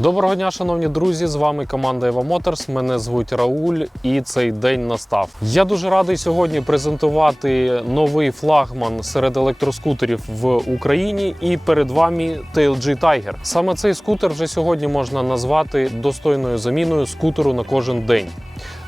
Доброго дня, шановні друзі! З вами команда Eva Motors. Мене звуть Рауль, і цей день настав. Я дуже радий сьогодні презентувати новий флагман серед електроскутерів в Україні. І перед вами TLG Tiger. Саме цей скутер вже сьогодні можна назвати достойною заміною скутеру на кожен день.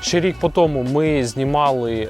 Ще рік по тому ми знімали е,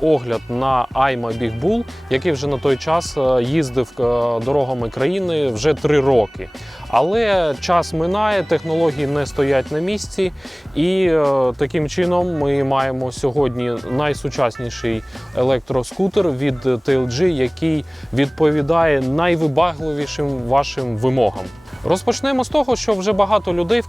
огляд на Айма Big який вже на той час е, їздив е, дорогами країни вже три роки. Але час минає, технології не стоять на місці, і таким чином ми маємо сьогодні найсучасніший електроскутер від TLG, який відповідає найвибагливішим вашим вимогам. Розпочнемо з того, що вже багато людей в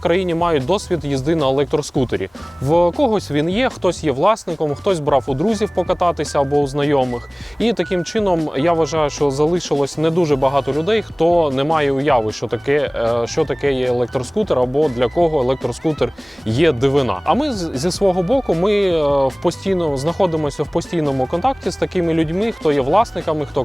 країні мають досвід їзди на електроскутері. В когось він є, хтось є власником, хтось брав у друзів покататися або у знайомих. І таким чином я вважаю, що залишилось не дуже багато людей, хто не має уяви, що таке, е, що таке є електроскутер, або для кого електроскутер є дивина. А ми зі свого боку, ми е, в постійно знаходимося в постійному контакті з такими людьми, хто є власниками, хто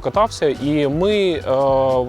катався, і ми е,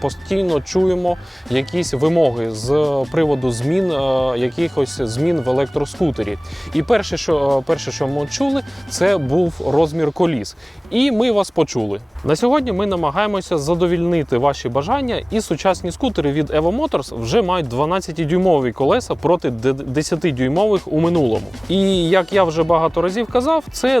постійно чуємо якісь вимоги з приводу змін, е, якихось змін в електроскутері. І перше, що е, перше, що ми чули, це був розмір коліс. І ми вас почули. На сьогодні ми намагаємося задовільнити ваші бажання, і сучасні скутери від Evo Motors вже мають 12-дюймові колеса проти 10-дюймових у минулому. І як я вже багато разів казав, це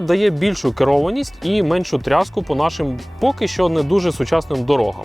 дає більшу керованість і меншу тряску по нашим поки що не дуже сучасним дорогам.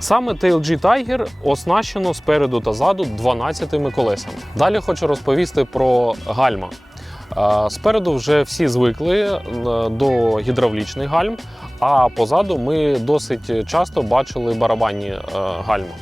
Саме TLG Tiger оснащено спереду та ззаду 12 колесами. Далі хочу розповісти про гальма. Е, Спереду вже всі звикли е, до гідравлічних гальм, а позаду ми досить часто бачили барабанні е, гальма.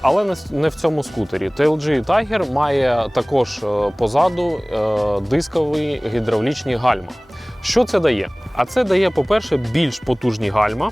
Але не в цьому скутері. TLG Tiger має також позаду дискові гідравлічні гальма. Що це дає? А це дає, по-перше, більш потужні гальма.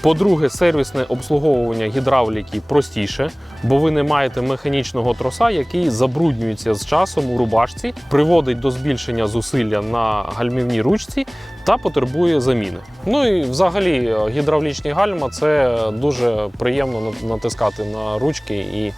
По-друге, сервісне обслуговування гідравліки простіше, бо ви не маєте механічного троса, який забруднюється з часом у рубашці, приводить до збільшення зусилля на гальмівній ручці та потребує заміни. Ну і взагалі е, гідравлічні гальма це дуже приємно натискати на ручки і е,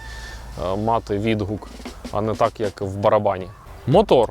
мати відгук, а не так, як в барабані. Мотор.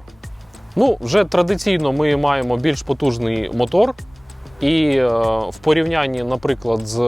Ну, вже традиційно ми маємо більш потужний мотор. І е, в порівнянні, наприклад, з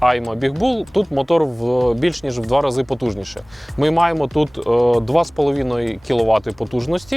Айма Big Bull, тут мотор в більш ніж в два рази потужніше. Ми маємо тут е, 2,5 кВт потужності.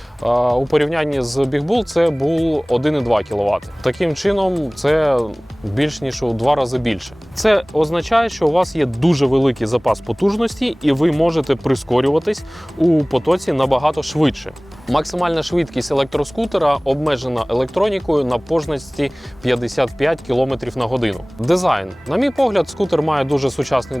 Е, у порівнянні з Bull це був 1,2 кВт. Таким чином, це більш ніж у два рази більше. Це означає, що у вас є дуже великий запас потужності, і ви можете прискорюватись у потоці набагато швидше. Максимальна швидкість електроскутера обмежена електронікою на пожності 55 км на годину. Дизайн. На мій погляд, скутер має дуже сучасний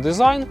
дизайн.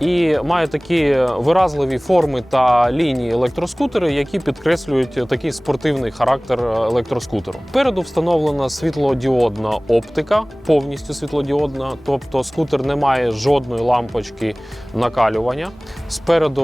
І має такі виразливі форми та лінії електроскутери, які підкреслюють такий спортивний характер електроскутеру. Переду встановлена світлодіодна оптика, повністю світлодіодна, тобто скутер не має жодної лампочки накалювання. Спереду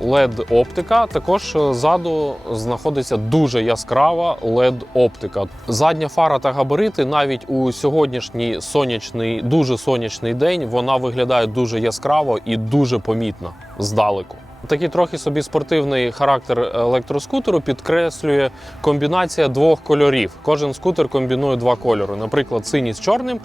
led оптика також ззаду знаходиться дуже яскрава led оптика. Задня фара та габарити навіть у сьогоднішній сонячний, дуже сонячний день вона виглядає дуже яскраво і дуже помітно здалеку. Такий трохи собі спортивний характер електроскутеру підкреслює комбінація двох кольорів. Кожен скутер комбінує два кольори, наприклад, синій з чорним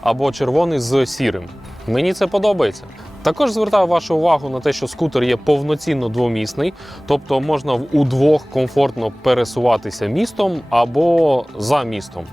або червоний з сірим. Мені це подобається. Також звертаю вашу увагу на те, що скутер є повноцінно двомісний, тобто можна удвох комфортно пересуватися містом або за містом.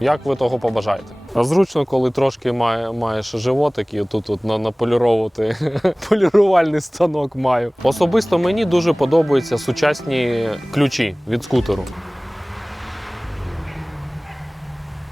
Як ви того побажаєте? А зручно, коли трошки має, маєш животик і тут, от на, наполіровувати полірувальний станок маю. Особисто мені дуже подобаються сучасні ключі від скутеру.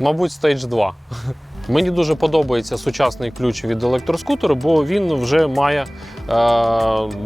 Мабуть, Stage 2. Мені дуже подобається сучасний ключ від електроскутеру, бо він вже має е,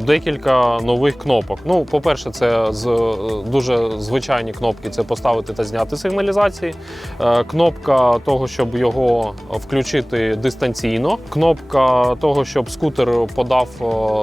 декілька нових кнопок. Ну, по-перше, це з, е, дуже звичайні кнопки це поставити та зняти сигналізації. Е, кнопка того, щоб його включити дистанційно. Кнопка того, щоб скутер подав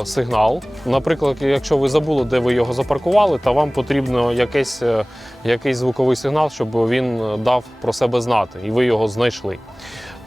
е, сигнал. Наприклад, якщо ви забули, де ви його запаркували, та вам потрібно якийсь, е, якийсь звуковий сигнал, щоб він дав про себе знати, і ви його знайшли.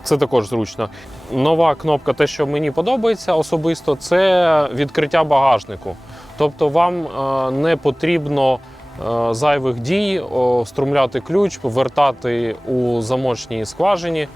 Це також зручно. Нова кнопка, те, що мені подобається особисто, це відкриття багажнику. Тобто вам е, не потрібно е, зайвих дій, струмляти ключ, вертати у замочній скважині.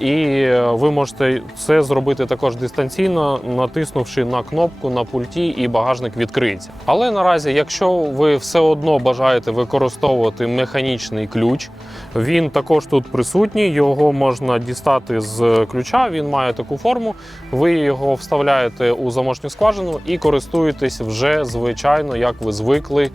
І е, ви можете це зробити також дистанційно, натиснувши на кнопку на пульті, і багажник відкриється. Але наразі, якщо ви все одно бажаєте використовувати механічний ключ, він також тут присутній. Його можна дістати з ключа. Він має таку форму. Ви його вставляєте у замочну скважину і користуєтесь вже звичайно, як ви звикли, е,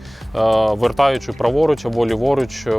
вертаючи праворуч або ліворуч е,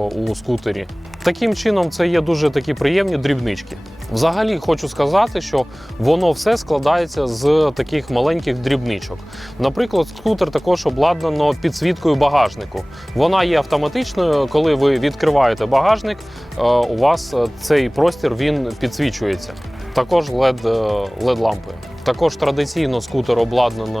у скутері. Таким чином, це є дуже такі приємні дрібнички. Взагалі хочу сказати, що воно все складається з таких маленьких дрібничок. Наприклад, скутер також обладнано підсвіткою багажнику. Вона є автоматичною. Коли ви відкриваєте багажник, е, у вас е, цей простір він підсвічується. Також LED, е, LED. Також традиційно скутер обладнано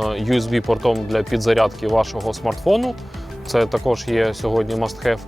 USB-портом для підзарядки вашого смартфону. Це також є сьогодні must-have.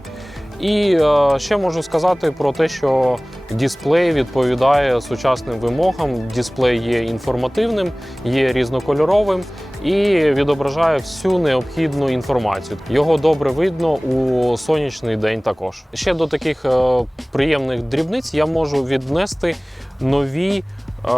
І е, ще можу сказати про те, що дисплей відповідає сучасним вимогам. Дисплей є інформативним, є різнокольоровим і відображає всю необхідну інформацію. Його добре видно у сонячний день також. Ще до таких е, приємних дрібниць я можу віднести нові е,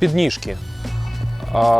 підніжки.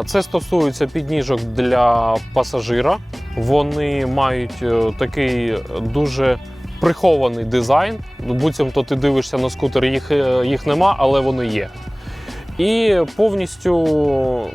Це стосується підніжок для пасажира. Вони мають такий дуже прихований дизайн. Ну, Буцімто ти дивишся на скутер, їх, е, їх нема, але вони є. І повністю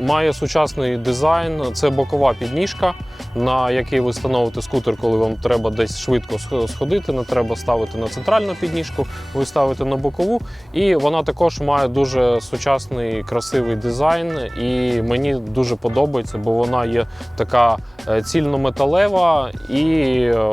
має сучасний дизайн. Це бокова підніжка, на якій ви встановите скутер, коли вам треба десь швидко сходити. Не треба ставити на центральну підніжку, ви ставите на бокову. І вона також має дуже сучасний красивий дизайн. І мені дуже подобається, бо вона є така е, цільнометалева і е,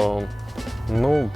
ну,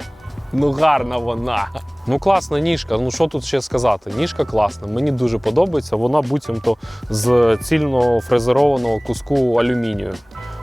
ну гарна вона. Ну, класна ніжка. Ну що тут ще сказати? Ніжка класна. Мені дуже подобається. Вона буцімто з цільно фрезерованого куску алюмінію.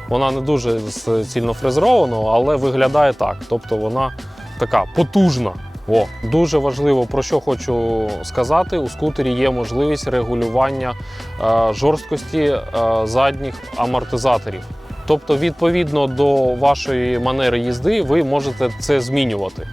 Вона не дуже з цільно фрезерованого, але виглядає так. Тобто вона така потужна. О, дуже важливо про що хочу сказати. У скутері є можливість регулювання е, жорсткості е, задніх амортизаторів. Тобто, відповідно до вашої манери їзди, ви можете це змінювати.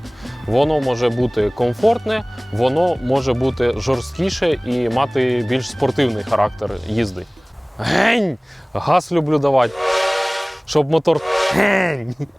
Воно може бути комфортне, воно може бути жорсткіше і мати більш спортивний характер їзди. Гень! Газ люблю давати, щоб мотор.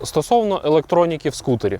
Стосовно електроніки в скутері.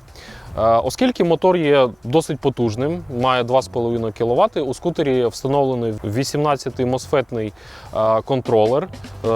Е, Оскільки мотор є досить потужним, має 2,5 кВт, у скутері встановлений 18-мосфетний е, контролер е,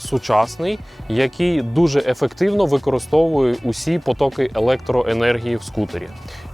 сучасний, який дуже ефективно використовує усі потоки електроенергії в скутері.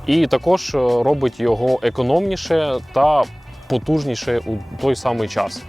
І також робить його економніше та потужніше у той самий час.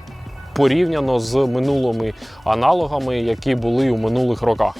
Порівняно з минулими аналогами, які були у минулих роках.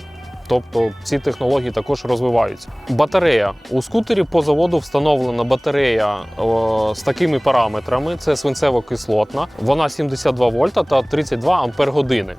Тобто ці технології також розвиваються. Батарея у скутері по заводу встановлена батарея о, з такими параметрами: це свинцево-кислотна, вона 72 вольта та 32 ампер години.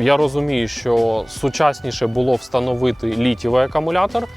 Я розумію, що сучасніше було встановити літівий акумулятор,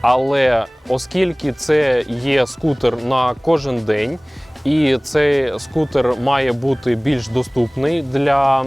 але оскільки це є скутер на кожен день. І цей скутер має бути більш доступний для,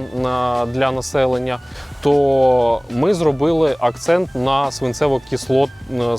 для населення, то ми зробили акцент на свинцево-кислот,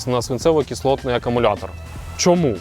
на свинцево-кислотний акумулятор. Чому?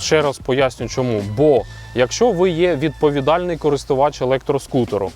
Ще раз поясню, чому. Бо якщо ви є відповідальний користувач електроскутеру,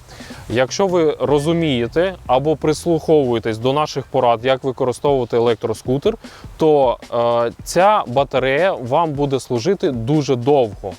якщо ви розумієте або прислуховуєтесь до наших порад, як використовувати електроскутер, то е, ця батарея вам буде служити дуже довго.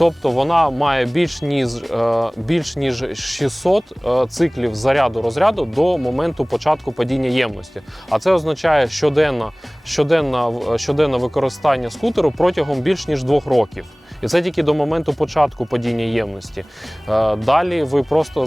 Тобто вона має більш ніж, е, більш ніж 600 е, циклів заряду розряду до моменту початку падіння ємності. А це означає щоденне, щоденне, щоденне використання скутеру протягом більш ніж двох років. І це тільки до моменту початку падіння ємності. Е, Далі ви просто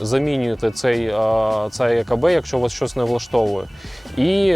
замінюєте цей, цей ЕКБ, якщо вас щось не влаштовує, і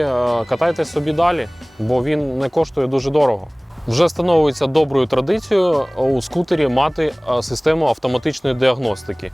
катайте собі далі, бо він не коштує дуже дорого. Вже становиться доброю традицією у скутері мати е, систему автоматичної діагностики. Е,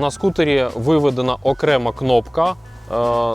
На скутері виведена окрема кнопка е,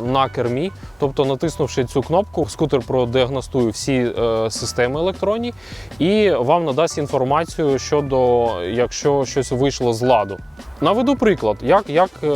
на кермі. Тобто, натиснувши цю кнопку, скутер продіагностує всі е, системи електронні і вам надасть інформацію щодо, якщо щось вийшло з ладу. Наведу приклад, як, як, е,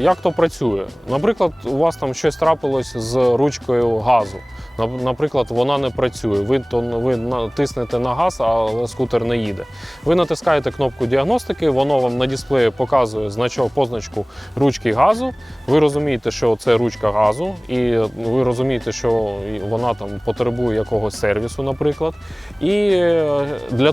як то працює. Наприклад, у вас там щось трапилось з ручкою газу. Наприклад, вона не працює. Ви то ви натиснете на газ, але скутер не їде. Ви натискаєте кнопку діагностики, воно вам на дисплеї показує значок, позначку ручки газу. Ви розумієте, що це ручка газу, і ви розумієте, що вона там потребує якогось сервісу, наприклад. І е, для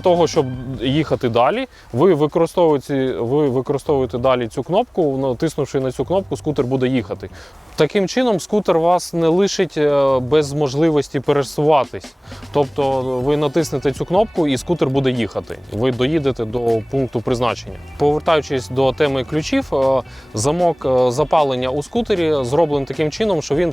того, щоб їхати далі, ви використовуєте, ви використовуєте далі цю кнопку, натиснувши на цю кнопку, скутер буде їхати. Таким чином, скутер вас не лишить е, без можливості пересуватись. Тобто ви натиснете цю кнопку і скутер буде їхати. Ви доїдете до пункту призначення. Повертаючись до теми ключів, е, замок е, запалення у скутері зроблений таким чином, що він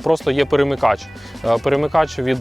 просто є перемикач. Перемикач від,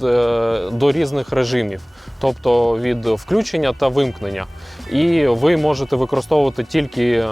до різних режимів, тобто від включення та вимкнення. І ви можете використовувати тільки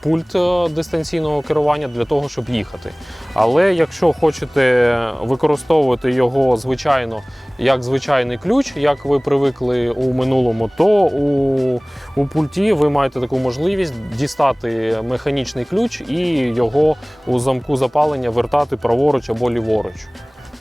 пульт дистанційного керування для того, щоб їхати. Але якщо хочете використовувати його звичайно як звичайний ключ, як ви привикли у минулому, то у, у пульті ви маєте таку можливість дістати механічний ключ і його у замку запалення вертати праворуч або ліворуч.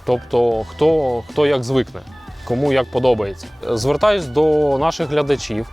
Тобто, хто, хто як звикне, кому як подобається. Звертаюсь до наших глядачів.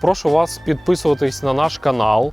Прошу вас підписуватись на наш канал,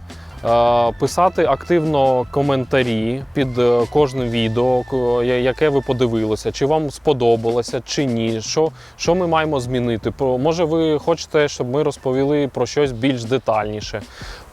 писати активно коментарі під е, кожним відео, яке ви подивилися, чи вам сподобалося, чи ні. Що, що ми маємо змінити? Може, ви хочете, щоб ми розповіли про щось більш детальніше,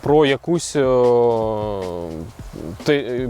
про якусь е,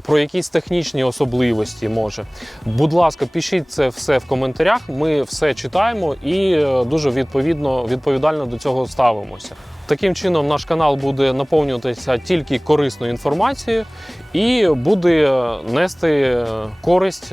про якісь технічні особливості, може. Будь ласка, пишіть це все в коментарях. Ми все читаємо і е, дуже відповідно відповідально до цього ставимося. Таким чином, наш канал буде наповнюватися тільки корисною інформацією і буде нести е, користь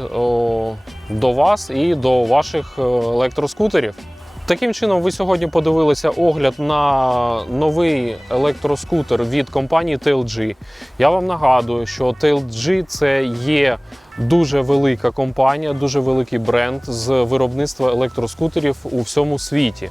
до вас і до ваших е, електроскутерів. Таким чином, ви сьогодні подивилися огляд на новий електроскутер від компанії TLG. Я вам нагадую, що TLG це є дуже велика компанія, дуже великий бренд з виробництва електроскутерів у всьому світі.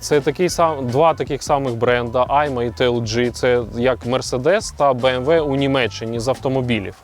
Це такий сам два таких самих бренда AIMA і TLG. Це як Mercedes та BMW у Німеччині з автомобілів.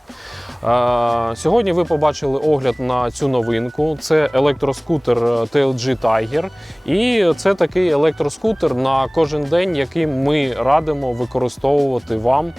Сьогодні ви побачили огляд на цю новинку. Це електроскутер е, TLG Tiger. І це такий електроскутер на кожен день, який ми радимо використовувати вам е,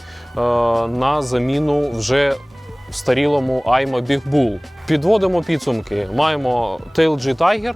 на заміну вже старілому AIMA Big Bull. Підводимо підсумки. Маємо TLG Tiger,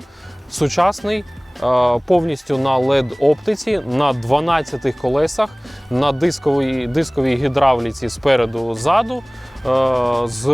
сучасний. е, Повністю на LED оптиці на 12 колесах, на дисковій, дисковій гідравліці спереду ззаду, е, з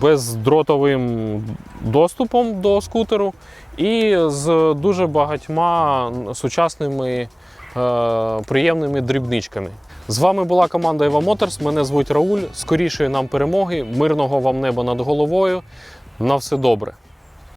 бездротовим доступом до скутеру і з дуже багатьма сучасними е, приємними дрібничками. З вами була команда Eva Motors. Мене звуть Рауль. Скорішої нам перемоги, мирного вам неба над головою. На все добре.